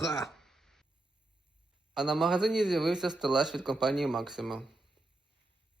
Ха. А на магазині з'явився стелаж від компанії Maxima.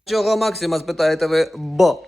Чого Maxima, спитаєте ви? Бо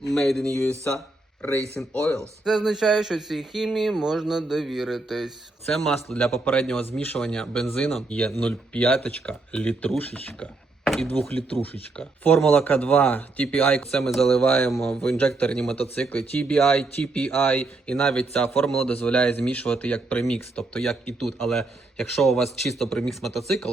Made in USA Racing Oils. Це означає, що цій хімії можна довіритись. Це масло для попереднього змішування бензином є 0,5 літрушечка і 2 літрушечка. Формула К2, TPI, це ми заливаємо в інжекторні мотоцикли. TBI, TPI, і навіть ця формула дозволяє змішувати як премікс, тобто як і тут. Але якщо у вас чисто премікс мотоцикл,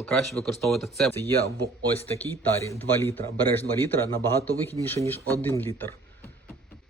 краще використовувати це. Це є в ось такій тарі 2 літра. Береш 2 літра набагато вигідніше, ніж 1 літр.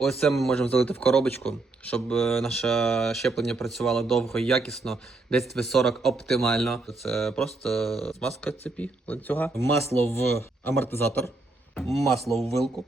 Ось це ми можемо залити в коробочку, щоб е, наше щеплення працювало довго і якісно. 10 40 оптимально. Це просто змазка цепі ланцюга. Масло в амортизатор, масло в вилку,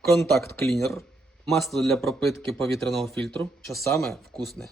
контакт клінер, масло для пропитки повітряного фільтру. Що саме вкусне?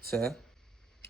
Це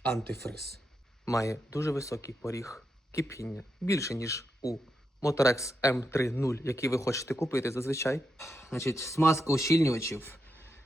антифриз. Має дуже високий поріг кипіння, більше ніж у Motorex M30, який ви хочете купити зазвичай. Значить, смазка ущільнювачів.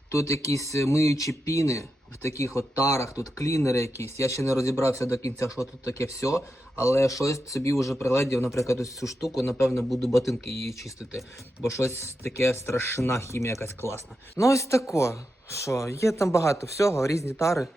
Тут якісь е, миючі піни в таких от тарах, тут клінери якісь. Я ще не розібрався до кінця, що тут таке все. Але щось собі вже приледів, наприклад, ось цю штуку, напевно, буду ботинки її чистити. Бо щось таке страшна хімія якась класна. Ну ось тако. Що, є там багато всього, різні тари.